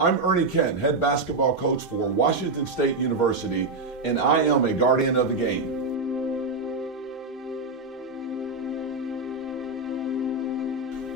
I'm Ernie Kent, head basketball coach for Washington State University, and I am a guardian of the game.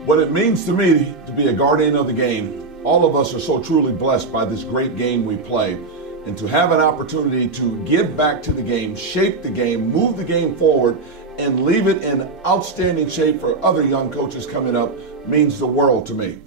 What it means to me to be a guardian of the game, all of us are so truly blessed by this great game we play. And to have an opportunity to give back to the game, shape the game, move the game forward, and leave it in outstanding shape for other young coaches coming up means the world to me.